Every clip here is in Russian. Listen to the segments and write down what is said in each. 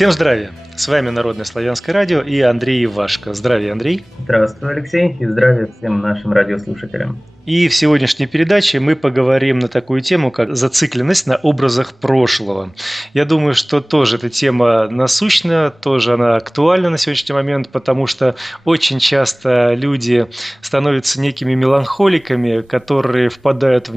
Всем здравия! С вами Народное славянское радио и Андрей Ивашко. Здравия, Андрей. Здравствуй, Алексей, и здравия всем нашим радиослушателям. И в сегодняшней передаче мы поговорим на такую тему, как зацикленность на образах прошлого. Я думаю, что тоже эта тема насущна, тоже она актуальна на сегодняшний момент, потому что очень часто люди становятся некими меланхоликами, которые впадают в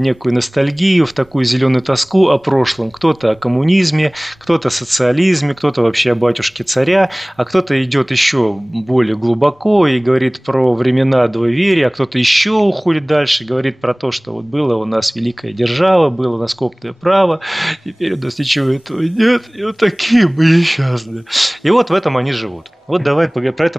некую ностальгию, в такую зеленую тоску о прошлом. Кто-то о коммунизме, кто-то о социализме, кто-то вообще о батюшке царя, а кто-то идет еще более глубоко и говорит про времена двоеверия, а кто-то еще уходит дальше, говорит про то, что вот было у нас великая держава, было у нас копное право, теперь у нас ничего этого нет, и вот такие мы несчастные. И вот в этом они живут. Вот давай про это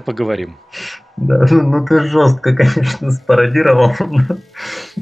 поговорим. Да, ну ты жестко, конечно, спародировал.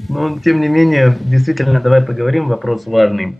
Но тем не менее, действительно, давай поговорим, вопрос важный.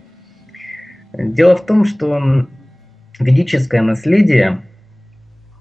Дело в том, что ведическое наследие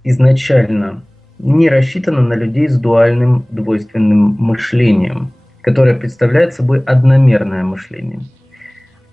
изначально не рассчитано на людей с дуальным двойственным мышлением, которое представляет собой одномерное мышление,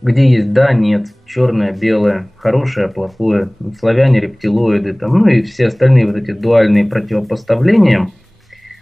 где есть да, нет, черное, белое, хорошее, плохое, славяне, рептилоиды, там, ну и все остальные вот эти дуальные противопоставления,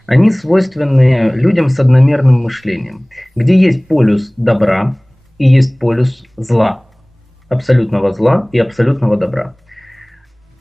они свойственны людям с одномерным мышлением, где есть полюс добра и есть полюс зла – абсолютного зла и абсолютного добра.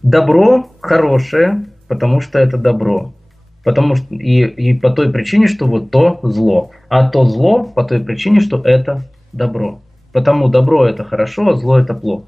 Добро хорошее, потому что это добро. Потому что и, и по той причине, что вот то зло. А то зло по той причине, что это добро. Потому добро это хорошо, а зло это плохо.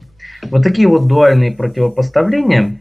Вот такие вот дуальные противопоставления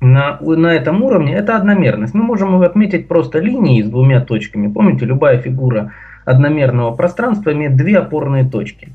на, на этом уровне это одномерность. Мы можем отметить просто линией с двумя точками. Помните, любая фигура одномерного пространства имеет две опорные точки.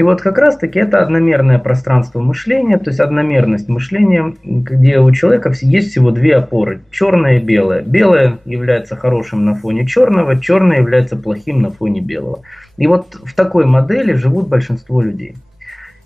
И вот как раз-таки это одномерное пространство мышления, то есть одномерность мышления, где у человека есть всего две опоры, черное и белое. Белое является хорошим на фоне черного, черное является плохим на фоне белого. И вот в такой модели живут большинство людей.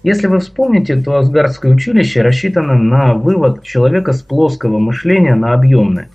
Если вы вспомните, то Асгардское училище рассчитано на вывод человека с плоского мышления на объемное.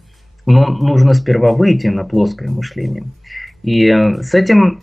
Но нужно сперва выйти на плоское мышление. И э, с этим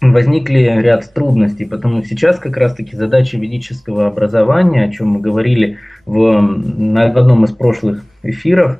возникли ряд трудностей, потому сейчас как раз-таки задача ведического образования, о чем мы говорили в, на одном из прошлых эфиров,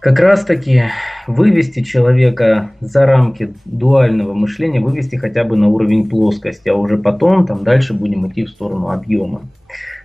как раз-таки вывести человека за рамки дуального мышления, вывести хотя бы на уровень плоскости, а уже потом там дальше будем идти в сторону объема.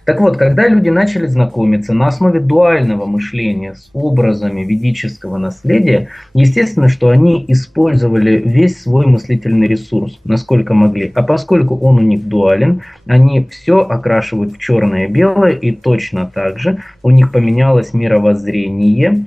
Так вот, когда люди начали знакомиться на основе дуального мышления с образами ведического наследия, естественно, что они использовали весь свой мыслительный ресурс, насколько могли. А поскольку он у них дуален, они все окрашивают в черное и белое, и точно так же у них поменялось мировоззрение,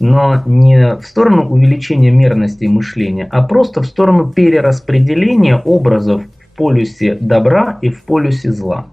но не в сторону увеличения мерности мышления, а просто в сторону перераспределения образов в полюсе добра и в полюсе зла.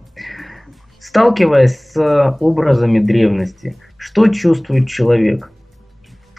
Сталкиваясь с образами древности, что чувствует человек?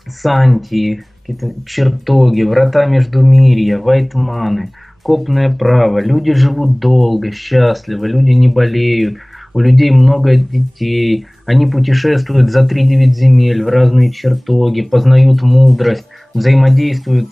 Сантии, какие-то чертоги, врата между мирья, вайтманы, копное право. Люди живут долго, счастливо, люди не болеют, у людей много детей, они путешествуют за 3-9 земель в разные чертоги, познают мудрость, взаимодействуют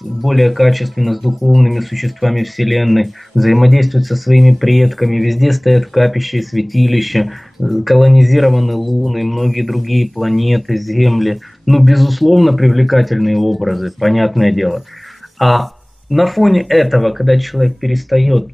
более качественно с духовными существами Вселенной, взаимодействуют со своими предками, везде стоят капища и святилища, колонизированы Луны многие другие планеты, Земли. Ну, безусловно, привлекательные образы, понятное дело. А на фоне этого, когда человек перестает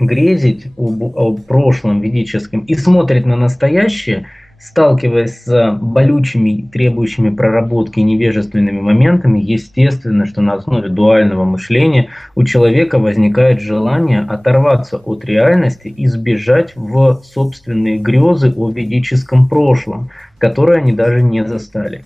грезить об, о прошлом ведическом и смотрит на настоящее, сталкиваясь с болючими, требующими проработки невежественными моментами, естественно, что на основе дуального мышления у человека возникает желание оторваться от реальности и сбежать в собственные грезы о ведическом прошлом, которые они даже не застали.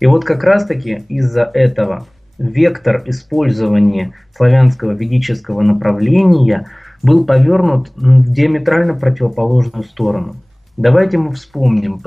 И вот как раз-таки из-за этого вектор использования славянского ведического направления был повернут в диаметрально противоположную сторону – Давайте мы вспомним,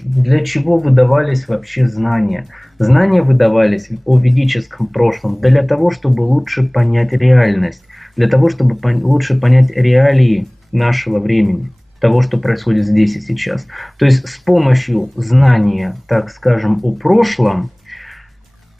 для чего выдавались вообще знания. Знания выдавались о ведическом прошлом для того, чтобы лучше понять реальность, для того, чтобы лучше понять реалии нашего времени, того, что происходит здесь и сейчас. То есть с помощью знания, так скажем, о прошлом,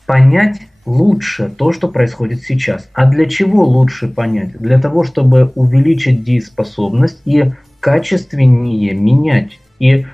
понять лучше то, что происходит сейчас. А для чего лучше понять? Для того, чтобы увеличить дееспособность и качественнее менять и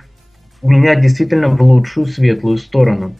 менять действительно в лучшую, светлую сторону.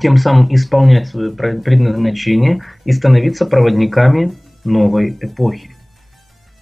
Тем самым исполнять свое предназначение и становиться проводниками новой эпохи.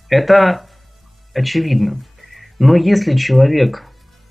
Это очевидно. Но если человек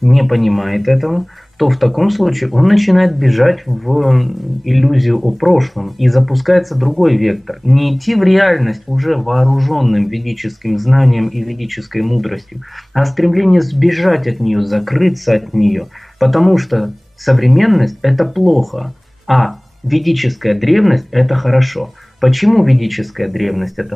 не понимает этого, то в таком случае он начинает бежать в иллюзию о прошлом и запускается другой вектор. Не идти в реальность уже вооруженным ведическим знанием и ведической мудростью, а стремление сбежать от нее, закрыться от нее. Потому что современность это плохо, а ведическая древность это хорошо. Почему ведическая древность это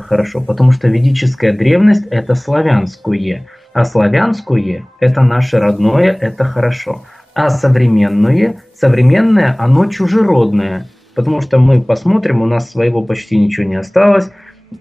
хорошо? Потому что ведическая древность это славянское, а славянское это наше родное, это хорошо а современное, современное, оно чужеродное. Потому что мы посмотрим, у нас своего почти ничего не осталось,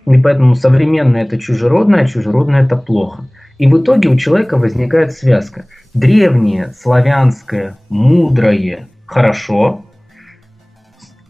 и поэтому современное это чужеродное, а чужеродное это плохо. И в итоге у человека возникает связка. Древнее, славянское, мудрое – хорошо.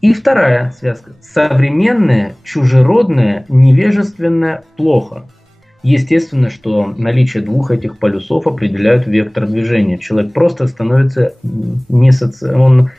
И вторая связка. Современное, чужеродное, невежественное – плохо. Естественно, что наличие двух этих полюсов определяют вектор движения. Человек просто становится не соци... он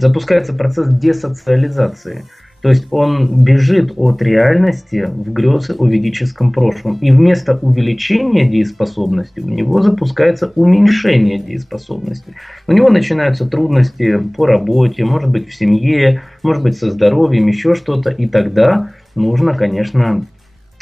запускается процесс десоциализации. То есть он бежит от реальности в грезы о ведическом прошлом. И вместо увеличения дееспособности у него запускается уменьшение дееспособности. У него начинаются трудности по работе, может быть в семье, может быть со здоровьем, еще что-то. И тогда нужно, конечно,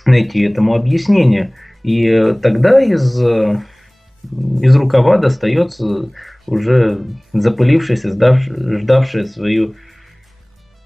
найти этому объяснение. И тогда из, из рукава достается уже запылившаяся, ждавшая свою,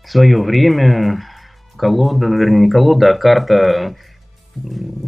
свое время колода, вернее не колода, а карта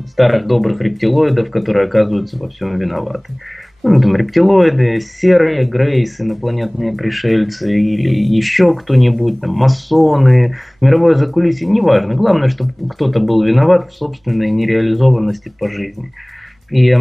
старых добрых рептилоидов, которые оказываются во всем виноваты ну, там, рептилоиды, серые, грейс, инопланетные пришельцы или еще кто-нибудь, там, масоны, мировое закулисье, неважно. Главное, чтобы кто-то был виноват в собственной нереализованности по жизни. И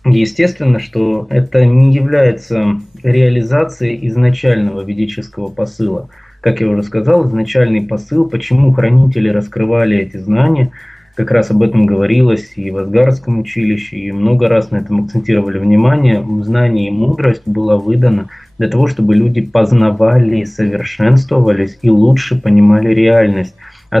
естественно, что это не является реализацией изначального ведического посыла. Как я уже сказал, изначальный посыл, почему хранители раскрывали эти знания – как раз об этом говорилось и в Асгарском училище, и много раз на этом акцентировали внимание. Знание и мудрость была выдана для того, чтобы люди познавали, совершенствовались и лучше понимали реальность. А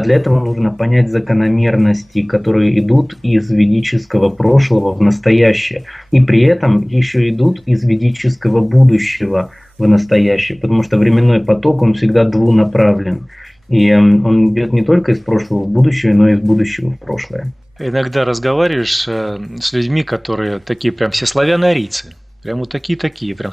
для этого нужно понять закономерности, которые идут из ведического прошлого в настоящее. И при этом еще идут из ведического будущего в настоящее. Потому что временной поток, он всегда двунаправлен. И он идет не только из прошлого в будущее, но и из будущего в прошлое. Иногда разговариваешь э, с людьми, которые такие прям все славяно-арийцы. Прям вот такие-такие, прям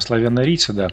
славяно-арийцы, да.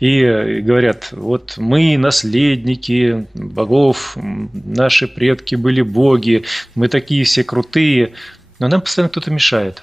И э, говорят, вот мы наследники богов, наши предки были боги, мы такие все крутые, но нам постоянно кто-то мешает.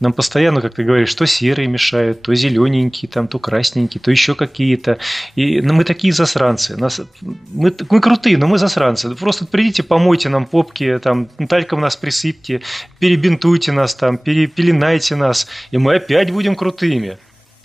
Нам постоянно, как ты говоришь, то серые мешают, то зелененькие, там, то красненькие, то еще какие-то. И ну, мы такие засранцы. Нас, мы, мы крутые, но мы засранцы. Просто придите, помойте нам попки, там, тальком нас присыпьте, перебинтуйте нас, там, перепеленайте нас, и мы опять будем крутыми.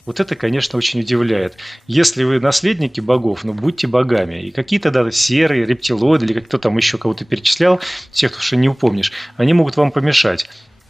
Вот это, конечно, очень удивляет. Если вы наследники богов, ну будьте богами. И какие-то да, серые, рептилоиды или кто там еще кого-то перечислял, тех, что не упомнишь, они могут вам помешать.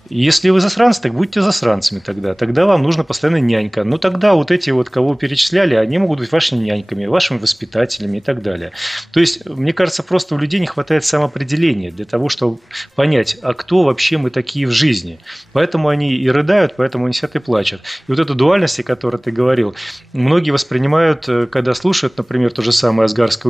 Если вы засранцы, так будьте засранцами тогда. Тогда вам нужна постоянно нянька. Ну тогда вот эти вот, кого перечисляли, они могут быть вашими няньками, вашими воспитателями и так далее. То есть, мне кажется, просто у людей не хватает самоопределения для того, чтобы понять, а кто вообще мы такие в жизни. Поэтому они и рыдают, поэтому они сидят и плачут. И вот эту дуальность, о которой ты говорил, многие воспринимают, э, когда слушают, например, то же самое Асгарское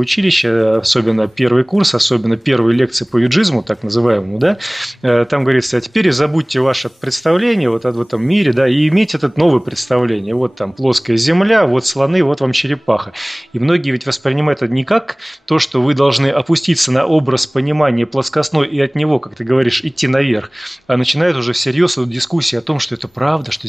училище, особенно первый курс, особенно первые лекции по юджизму, так называемому, да, э, там говорится, а теперь забудь забудьте ваше представление вот в этом мире, да, и имейте это новое представление. Вот там плоская земля, вот слоны, вот вам черепаха. И многие ведь воспринимают это не как то, что вы должны опуститься на образ понимания плоскостной и от него, как ты говоришь, идти наверх, а начинают уже всерьез дискуссии о том, что это правда, что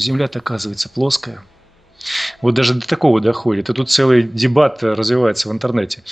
земля-то оказывается плоская. Вот даже до такого доходит. И тут целый дебат развивается в интернете.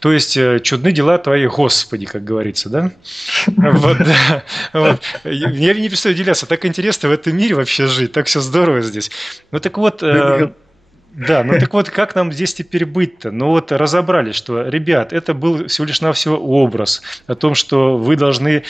То есть, э, чудны дела твои, Господи, как говорится, да? Вот, да. Я не представляю, Деляса, так интересно в этом мире вообще жить, так все здорово здесь. Ну так вот, э, Да, ну так вот, как нам здесь теперь быть-то? Ну вот разобрались, что, ребят, это был всего лишь навсего образ о том, что вы должны,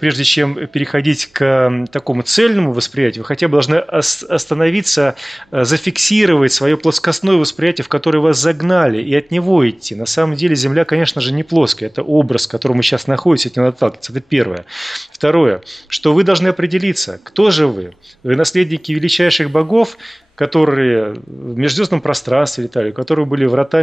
прежде чем переходить к такому цельному восприятию, вы хотя бы должны остановиться, э, зафиксировать свое плоскостное восприятие, в которое вас загнали, и от него идти. На самом деле Земля, конечно же, не плоская. Это образ, в котором мы сейчас находимся, от него отталкиваться. Это первое. Второе, что вы должны определиться, кто же вы. Вы наследники величайших богов, которые в межзвездном пространстве летали, у которых были врата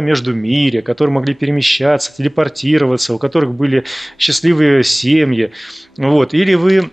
между мире, которые могли перемещаться, телепортироваться, у которых были счастливые семьи. Вот. Или вы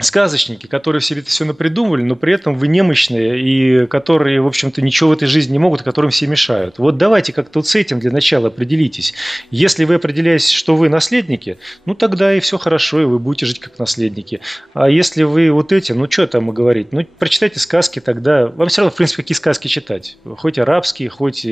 сказочники, которые себе это все напридумывали, но при этом вы немощные и которые, в общем-то, ничего в этой жизни не могут, которым все мешают. Вот давайте как-то вот с этим для начала определитесь. Если вы определяетесь, что вы наследники, ну тогда и все хорошо, и вы будете жить как наследники. А если вы вот эти, ну что там говорить, ну прочитайте сказки тогда, вам все равно, в принципе, какие сказки читать. Хоть арабские, хоть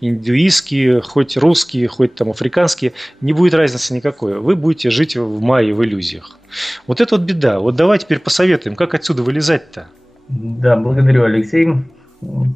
индуистские, хоть русские, хоть там африканские, не будет разницы никакой. Вы будете жить в мае в иллюзиях. Вот это вот беда. Вот давай теперь посоветуем, как отсюда вылезать-то. Да, благодарю, Алексей.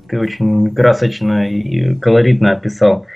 Ты очень красочно и колоритно описал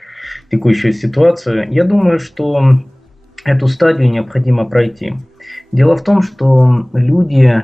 текущую ситуацию. Я думаю, что эту стадию необходимо пройти. Дело в том, что люди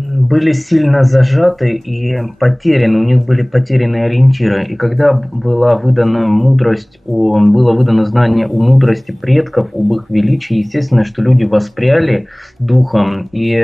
были сильно зажаты и потеряны, у них были потеряны ориентиры. И когда была выдана мудрость, о, было выдано знание о мудрости предков, об их величии, естественно, что люди воспряли духом, и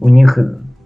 у них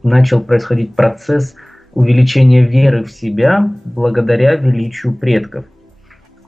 начал происходить процесс увеличения веры в себя благодаря величию предков.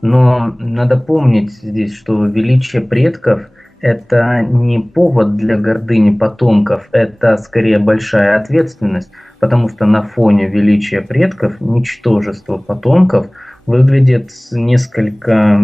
Но надо помнить здесь, что величие предков – это не повод для гордыни потомков, это скорее большая ответственность, потому что на фоне величия предков ничтожество потомков выглядит несколько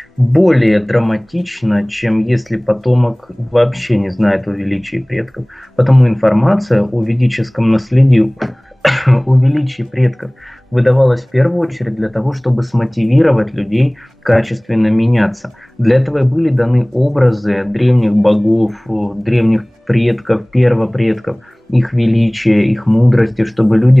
более драматично, чем если потомок вообще не знает о величии предков. Потому информация о ведическом наследии, о величии предков выдавалась в первую очередь для того, чтобы смотивировать людей качественно меняться. Для этого и были даны образы древних богов, древних предков, первопредков, их величия, их мудрости, чтобы люди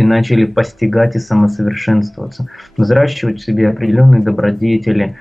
начали постигать и самосовершенствоваться, взращивать в себе определенные добродетели,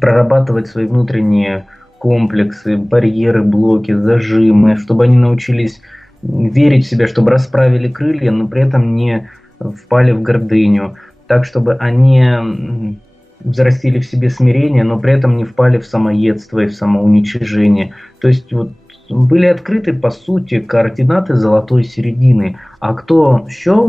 прорабатывать свои внутренние комплексы, барьеры, блоки, зажимы, чтобы они научились верить в себя, чтобы расправили крылья, но при этом не впали в гордыню, так чтобы они взрастили в себе смирение, но при этом не впали в самоедство и в самоуничижение. То есть вот были открыты, по сути, координаты золотой середины. А кто счел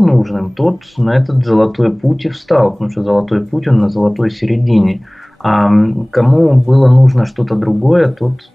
нужным, тот на этот золотой путь и встал, потому что золотой путь, он на золотой середине. А кому было нужно что-то другое, тот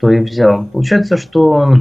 то и взял. Получается, что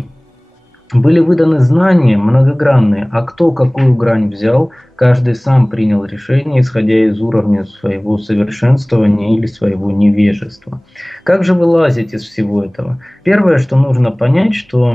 были выданы знания многогранные, а кто какую грань взял, каждый сам принял решение, исходя из уровня своего совершенствования или своего невежества. Как же вылазить из всего этого? Первое, что нужно понять, что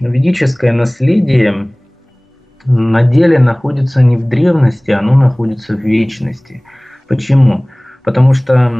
ведическое наследие на деле находится не в древности, оно находится в вечности. Почему? Потому что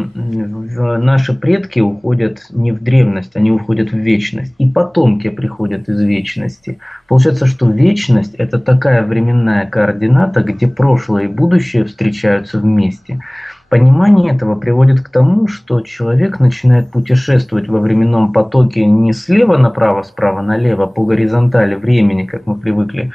наши предки уходят не в древность, они уходят в вечность. И потомки приходят из вечности. Получается, что вечность – это такая временная координата, где прошлое и будущее встречаются вместе. Понимание этого приводит к тому, что человек начинает путешествовать во временном потоке не слева направо, справа налево, по горизонтали времени, как мы привыкли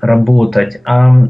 работать, а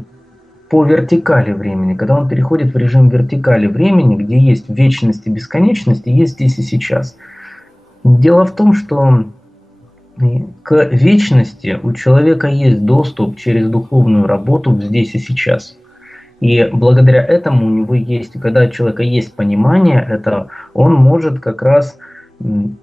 по вертикали времени, когда он переходит в режим вертикали времени, где есть вечность и бесконечность, и есть здесь и сейчас. Дело в том, что к вечности у человека есть доступ через духовную работу здесь и сейчас. И благодаря этому у него есть, когда у человека есть понимание это, он может как раз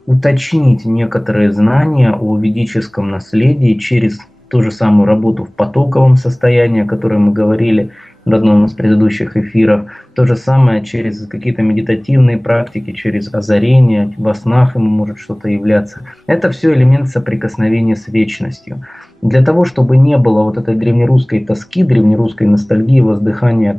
уточнить некоторые знания о ведическом наследии через ту же самую работу в потоковом состоянии, о которой мы говорили в одном из предыдущих эфиров. То же самое через какие-то медитативные практики, через озарение, во снах ему может что-то являться. Это все элемент соприкосновения с вечностью. Для того, чтобы не было вот этой древнерусской тоски, древнерусской ностальгии, воздыхания о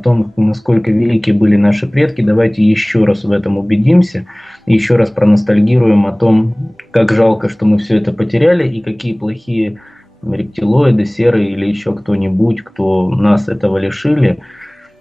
том, насколько велики были наши предки, давайте еще раз в этом убедимся, еще раз проностальгируем о том, как жалко, что мы все это потеряли и какие плохие рептилоиды, серые или еще кто-нибудь, кто нас этого лишили,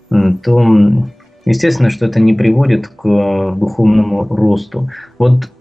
то естественно, что это не приводит к духовному росту. Вот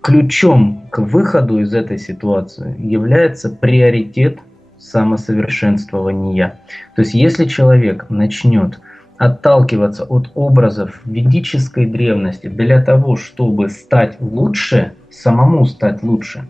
ключом к выходу из этой ситуации является приоритет самосовершенствования. То есть если человек начнет отталкиваться от образов ведической древности для того, чтобы стать лучше, самому стать лучше,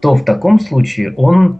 то в таком случае он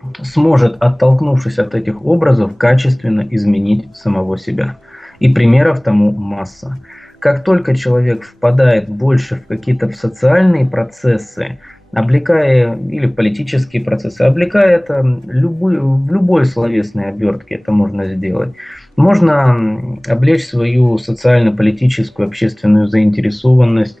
сможет, оттолкнувшись от этих образов, качественно изменить самого себя. И примеров тому масса. Как только человек впадает больше в какие-то социальные процессы, облекая или политические процессы, облекая это любой, в любой словесной обертке это можно сделать. Можно облечь свою социально-политическую, общественную заинтересованность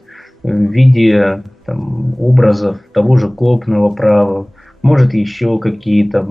в виде там, образов того же копного права, может еще какие-то.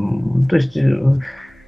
То есть э,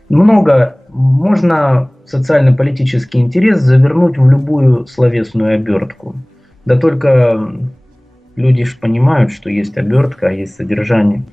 много можно социально-политический интерес завернуть в любую словесную обертку. Да только люди же понимают, что есть обертка, а есть содержание.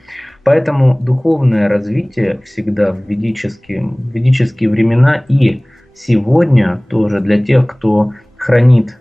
Поэтому духовное развитие всегда в ведические, в ведические времена и сегодня тоже для тех, кто хранит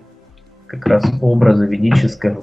как раз образы ведической,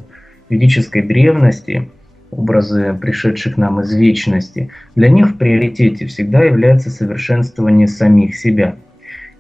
ведической древности, образы пришедших нам из вечности, для них в приоритете всегда является совершенствование самих себя.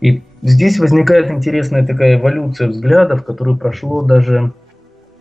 И здесь возникает интересная такая эволюция взглядов, которую прошло даже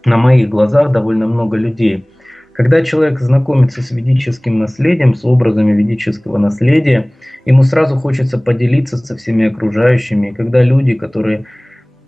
на моих глазах довольно много людей. Когда человек знакомится с ведическим наследием, с образами ведического наследия, ему сразу хочется поделиться со всеми окружающими. И когда люди, которые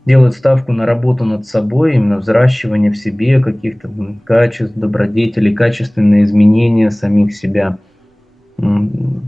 делают ставку на работу над собой, именно взращивание в себе каких-то качеств, добродетелей, качественные изменения самих себя.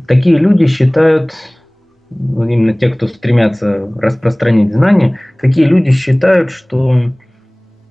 Такие люди считают, именно те, кто стремятся распространить знания, такие люди считают, что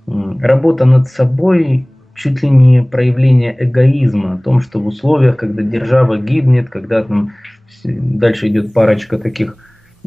работа над собой чуть ли не проявление эгоизма, о том, что в условиях, когда держава гибнет, когда там дальше идет парочка таких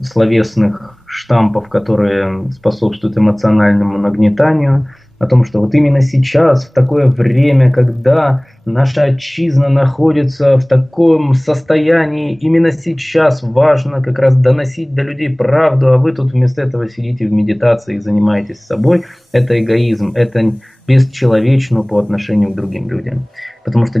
словесных штампов, которые способствуют эмоциональному нагнетанию, о том, что вот именно сейчас, в такое время, когда наша отчизна находится в таком состоянии, именно сейчас важно как раз доносить до людей правду, а вы тут вместо этого сидите в медитации и занимаетесь собой, это эгоизм, это бесчеловечно по отношению к другим людям. Потому что,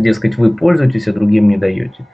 дескать, вы пользуетесь, а другим не даете.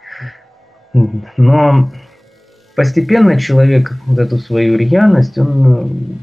Но постепенно человек вот эту свою рьяность, он,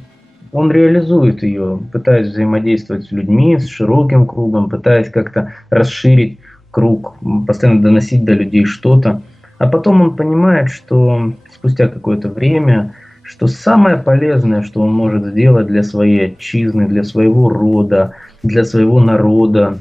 он реализует ее, пытаясь взаимодействовать с людьми, с широким кругом, пытаясь как-то расширить круг, постоянно доносить до людей что-то. А потом он понимает, что спустя какое-то время, что самое полезное, что он может сделать для своей отчизны, для своего рода, для своего народа,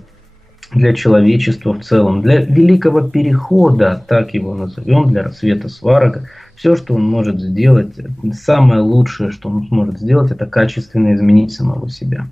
для человечества в целом, для великого перехода, так его назовем, для рассвета сварога, все, что он может сделать, самое лучшее, что он может сделать, это качественно изменить самого себя.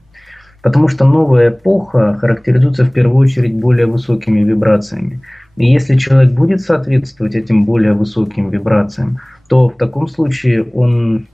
Потому что новая эпоха характеризуется в первую очередь более высокими вибрациями. И если человек будет соответствовать этим более высоким вибрациям, то в таком случае он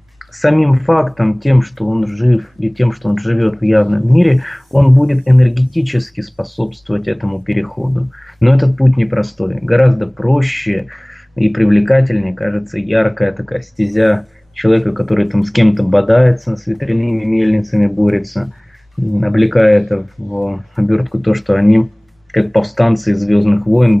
самим фактом, тем, что он жив и тем, что он живет в явном мире, он будет энергетически способствовать этому переходу. Но этот путь непростой. Гораздо проще и привлекательнее кажется яркая такая стезя человека, который там с кем-то бодается, с ветряными мельницами борется, облекая это в обертку то, что они, как повстанцы из «Звездных войн»,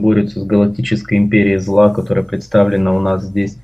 борются с галактической империей зла, которая представлена у нас здесь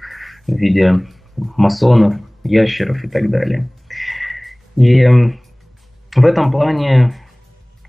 в виде масонов, ящеров и так далее. И в этом плане,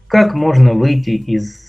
как можно выйти из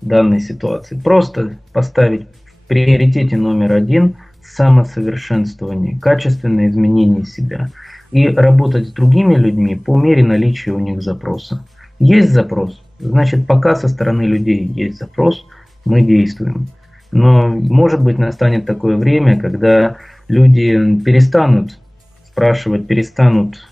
данной ситуации? Просто поставить приоритете номер один самосовершенствование, качественное изменение себя и работать с другими людьми по мере наличия у них запроса. Есть запрос, значит пока со стороны людей есть запрос, мы действуем. Но может быть настанет такое время, когда люди перестанут спрашивать, перестанут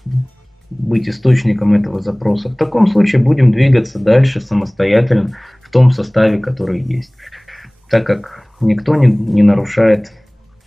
быть источником этого запроса. В таком случае будем двигаться дальше самостоятельно в том составе, который есть. Так как никто не, не нарушает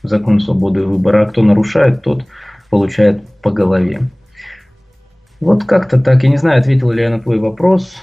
закон свободы выбора, а кто нарушает, тот получает по голове. Вот как-то так. Я не знаю, ответил ли я на твой вопрос,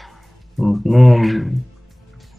но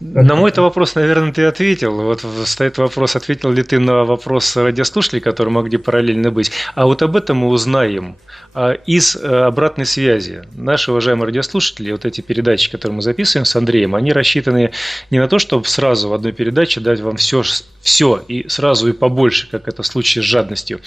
На мой-то вопрос, наверное, ты ответил. Вот стоит вопрос, ответил ли ты на вопрос радиослушателей, которые могли параллельно быть. А вот об этом мы узнаем а, из э, обратной связи. Наши уважаемые радиослушатели, вот эти передачи, которые мы записываем с Андреем, они рассчитаны не на то, чтобы сразу в одной передаче дать вам все, все и сразу и побольше, как это в случае с жадностью,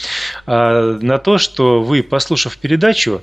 а на то, что вы, послушав передачу,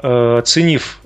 э, оценив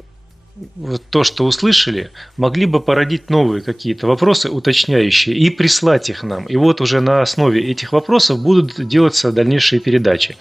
то, что услышали, могли бы породить новые какие-то вопросы уточняющие и прислать их нам. И вот уже на основе этих вопросов будут делаться дальнейшие передачи.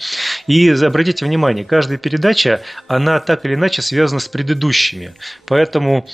И обратите внимание, каждая передача, она так или иначе связана с предыдущими. Поэтому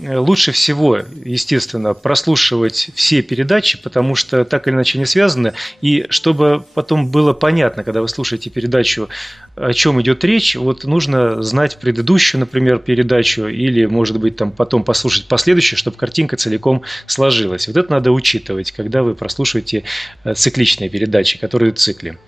Э, лучше всего, естественно, прослушивать все передачи, потому что так или иначе не связаны, и чтобы потом было понятно, когда вы слушаете передачу, о чем идет речь, вот нужно знать предыдущую, например, передачу, или, может быть, там потом послушать последующую, чтобы картинка целиком сложилась. Вот это надо учитывать, когда вы прослушиваете э, цикличные передачи, которые в цикле.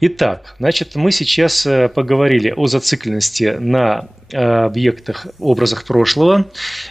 Итак, значит, мы сейчас э, поговорили о зацикленности на э, объектах, образах прошлого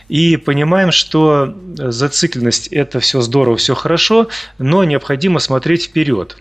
и понимаем, что зацикленность – это все здорово, все хорошо, но необходимо смотреть вперед.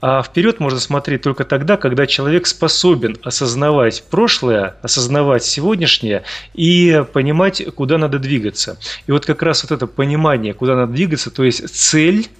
А вперед можно смотреть только тогда, когда человек способен осознавать прошлое, осознавать сегодняшнее и понимать, куда надо двигаться. И вот как раз вот это понимание, куда надо двигаться, то есть цель –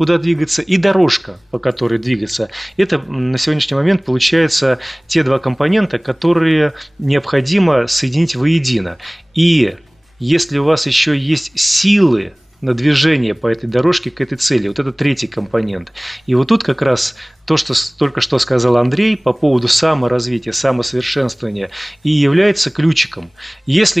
куда двигаться, и дорожка, по которой двигаться. Это на сегодняшний момент получается те два компонента, которые необходимо соединить воедино. И если у вас еще есть силы на движение по этой дорожке к этой цели. Вот это третий компонент. И вот тут как раз то, что только что сказал Андрей по поводу саморазвития, самосовершенствования, и является ключиком. Если,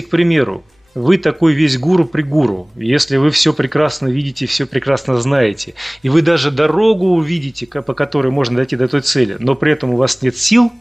к примеру, вы такой весь гуру при гуру, если вы все прекрасно видите, все прекрасно знаете, и вы даже дорогу увидите, по которой можно дойти до той цели, но при этом у вас нет сил,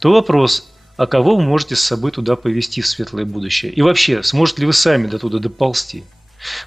то вопрос, а кого вы можете с собой туда повести в светлое будущее? И вообще, сможете ли вы сами до туда доползти?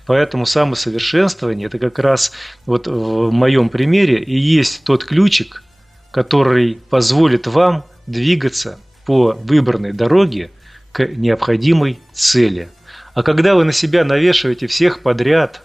Поэтому самосовершенствование – это как раз вот в моем примере и есть тот ключик, который позволит вам двигаться по выбранной дороге к необходимой цели. А когда вы на себя навешиваете всех подряд,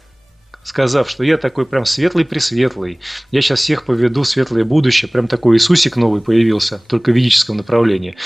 сказав, что я такой прям светлый-пресветлый, я сейчас всех поведу в светлое будущее, прям такой Иисусик новый появился, только в ведическом направлении.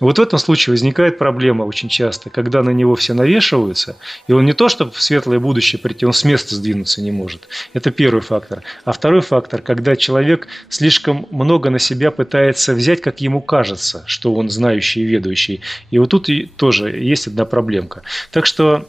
Вот в этом случае возникает проблема очень часто, когда на него все навешиваются, и он не то, чтобы в светлое будущее прийти, он с места сдвинуться не может. Это первый фактор. А второй фактор, когда человек слишком много на себя пытается взять, как ему кажется, что он знающий и ведущий. И вот тут тоже есть одна проблемка. Так что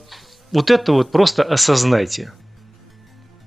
вот это вот просто осознайте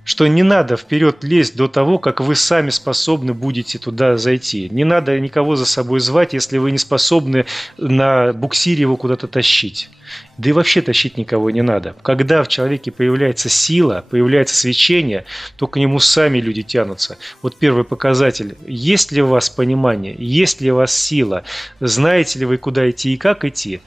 что не надо вперед лезть до того, как вы сами способны будете туда зайти. Не надо никого за собой звать, если вы не способны на буксире его куда-то тащить. Да и вообще тащить никого не надо. Когда в человеке появляется сила, появляется свечение, то к нему сами люди тянутся. Вот первый показатель. Есть ли у вас понимание? Есть ли у вас сила? Знаете ли вы, куда идти и как идти?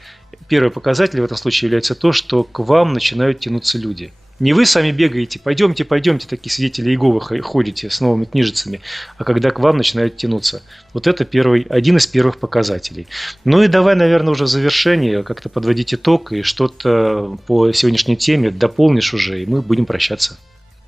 Первый показатель в этом случае является то, что к вам начинают тянуться люди – не вы сами бегаете, пойдемте, пойдемте, такие свидетели Иеговы ходите с новыми книжицами, а когда к вам начинают тянуться. Вот это первый, один из первых показателей. Ну и давай, наверное, уже в завершение как-то подводить итог и что-то по сегодняшней теме дополнишь уже, и мы будем прощаться.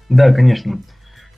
Да, конечно.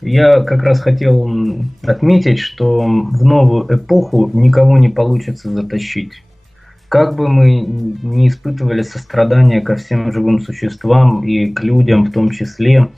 Я как раз хотел отметить, что в новую эпоху никого не получится затащить. Как бы мы не испытывали сострадания ко всем живым существам и к людям в том числе,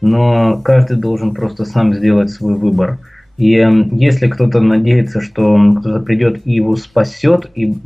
но каждый должен просто сам сделать свой выбор. И эм, если кто-то надеется, что кто-то придет и его спасет, и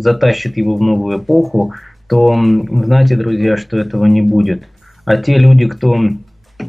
затащит его в новую эпоху, то знаете, друзья, что этого не будет. А те люди, кто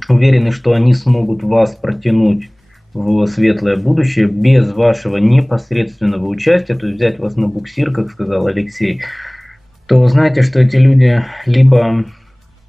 уверены, что они смогут вас протянуть в светлое будущее без вашего непосредственного участия, то есть взять вас на буксир, как сказал Алексей, то знаете, что эти люди либо,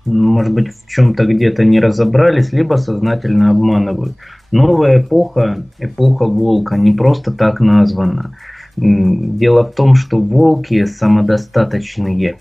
может быть, в чем-то где-то не разобрались, либо сознательно обманывают. Новая эпоха, эпоха волка, не просто так названа. Дело в том, что волки самодостаточные.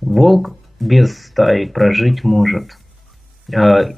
Волк без стаи прожить может –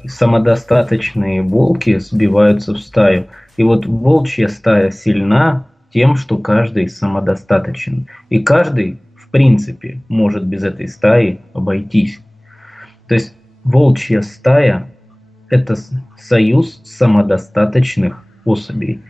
самодостаточные волки сбиваются в стаю. И вот волчья стая сильна тем, что каждый самодостаточен. И каждый, в принципе, может без этой стаи обойтись. То есть волчья стая – это союз самодостаточных особей.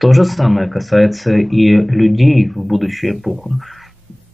То же самое касается и людей в будущую эпоху.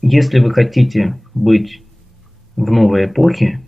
Если вы хотите быть в новой эпохе,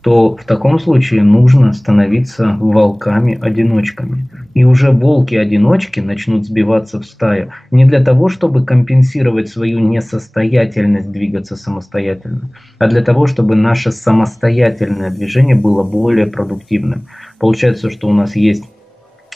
то в таком случае нужно становиться волками-одиночками. И уже волки-одиночки начнут сбиваться в стаю не для того, чтобы компенсировать свою несостоятельность двигаться самостоятельно, а для того, чтобы наше самостоятельное движение было более продуктивным. Получается, что у нас есть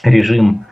режим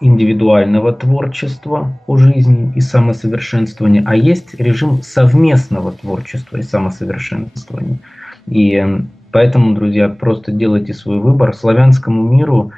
индивидуального творчества у жизни и самосовершенствования, а есть режим совместного творчества и самосовершенствования. И поэтому, друзья, просто делайте свой выбор. Славянскому миру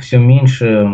все меньше,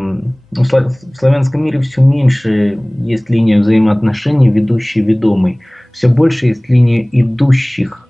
в славянском мире все меньше есть линия взаимоотношений ведущий ведомый. Все больше есть линия идущих.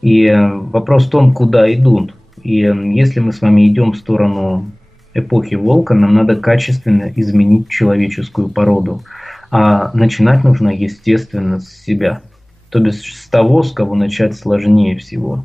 И вопрос в том, куда идут. И если мы с вами идем в сторону эпохи волка нам надо качественно изменить человеческую породу. А начинать нужно, естественно, с себя. То есть с того, с кого начать сложнее всего.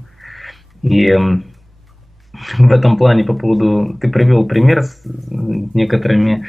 И в этом плане по поводу... Ты привел пример с некоторыми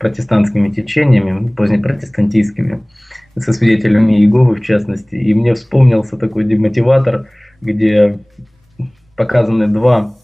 протестантскими течениями, позднепротестантийскими, со свидетелями Иеговы в частности. И мне вспомнился такой демотиватор, где показаны два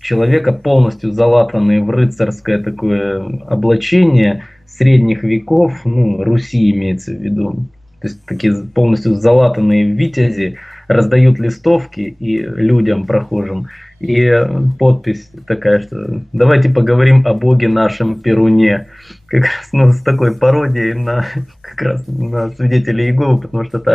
человека, полностью залатанные в рыцарское такое облачение средних веков, ну, Руси имеется в виду. То есть такие полностью залатанные витязи раздают листовки и людям прохожим. И подпись такая, что давайте поговорим о Боге нашем Перуне. Как раз ну, с такой пародией на, как раз на свидетелей Иеговы, потому что это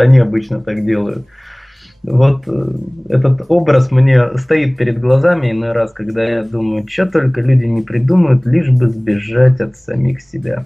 они обычно так делают. Вот э, этот образ мне стоит перед глазами иной раз, когда я думаю, что только люди не придумают, лишь бы сбежать от самих себя.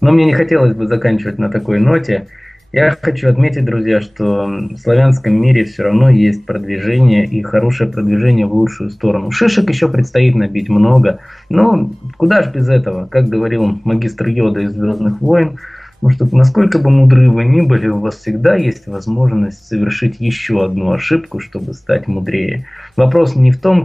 Но мне не хотелось бы заканчивать на такой ноте. Я хочу отметить, друзья, что в славянском мире все равно есть продвижение и хорошее продвижение в лучшую сторону. Шишек еще предстоит набить много, но куда же без этого? Как говорил магистр Йода из «Звездных войн», Потому что насколько бы мудры вы ни были, у вас всегда есть возможность совершить еще одну ошибку, чтобы стать мудрее. Вопрос не в том,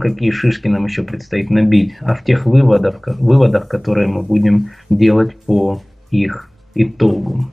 какие шишки нам еще предстоит набить, а в тех выводах, выводах которые мы будем делать по их итогу.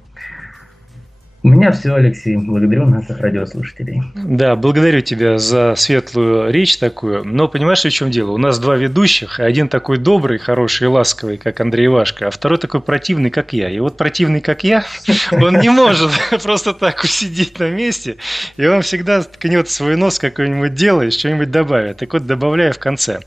У меня все, Алексей. Благодарю наших радиослушателей. Да, благодарю тебя за светлую речь такую. Но понимаешь, в чем дело? У нас два ведущих. Один такой добрый, хороший и ласковый, как Андрей Вашко, а второй такой противный, как я. И вот противный, как я, он не может просто так усидеть на месте. И он всегда ткнет свой нос какой-нибудь делает, что-нибудь добавит. Так вот, добавляю в конце.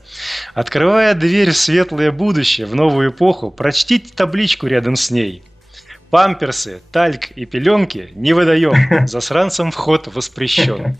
Открывая дверь в светлое будущее, в новую эпоху, прочтите табличку рядом с ней – Памперсы, тальк и пеленки не выдаем. Засранцам вход воспрещен.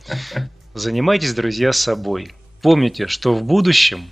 Занимайтесь, друзья, собой. Помните, что в будущем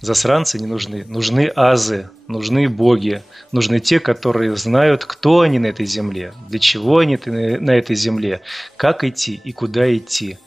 засранцы не нужны. Нужны азы, нужны боги, нужны те, которые знают, кто они на этой земле, для чего они на этой земле, как идти и куда идти.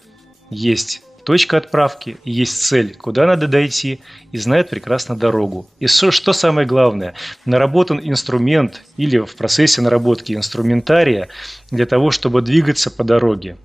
Есть точка отправки, есть цель, куда надо дойти, и знает прекрасно дорогу. И что, самое главное, наработан инструмент или в процессе наработки инструментария для того, чтобы двигаться по дороге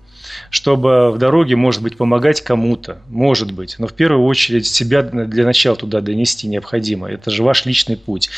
чтобы в дороге, может быть, помогать кому-то, может быть, но в первую очередь себя для начала туда донести необходимо. Это же ваш личный путь.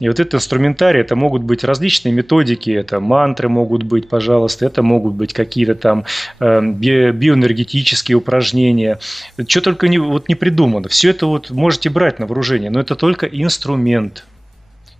И вот этот инструментарий, это могут быть различные методики, это мантры могут быть, пожалуйста, это могут быть какие-то там э, биоэнергетические упражнения, что только не, вот не придумано. Все это вот можете брать на вооружение, но это только инструмент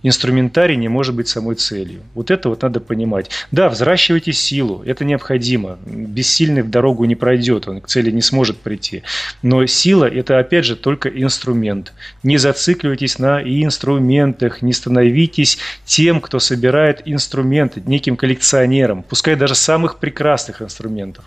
инструментарий не может быть самой целью. Вот это вот надо понимать. Да, взращивайте силу, это необходимо. Бессильный в дорогу не пройдет, он к цели не сможет прийти. Но сила – это, опять же, только инструмент. Не зацикливайтесь на инструментах, не становитесь тем, кто собирает инструменты, неким коллекционером, пускай даже самых прекрасных инструментов.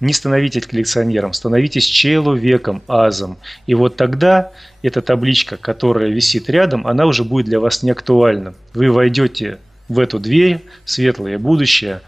Не становитесь коллекционером, становитесь человеком, азом. И вот тогда эта табличка, которая висит рядом, она уже будет для вас не актуальна. Вы войдете в эту дверь, светлое будущее,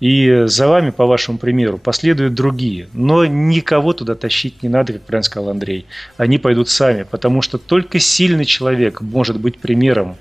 и за вами, по вашему примеру, последуют другие. Но никого туда тащить не надо, как правильно сказал Андрей. Они пойдут сами, потому что только сильный человек может быть примером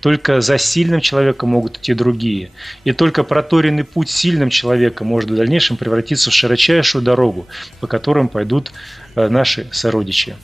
Только за сильным человеком могут идти другие. И только проторенный путь сильным человека может в дальнейшем превратиться в широчайшую дорогу, по которым пойдут э, наши сородичи.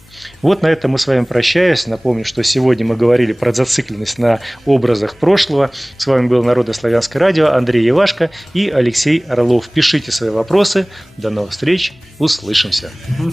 Вот на этом мы с вами прощаюсь. Напомню, что сегодня мы говорили про зацикленность на образах прошлого. С вами был Народославянское радио Андрей Ивашко и Алексей Орлов. Пишите свои вопросы. До новых встреч. Услышимся.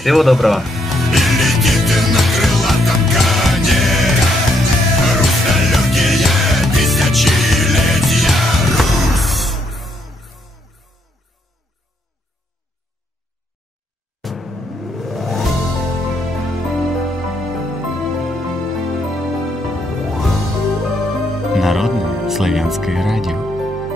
Всего доброго.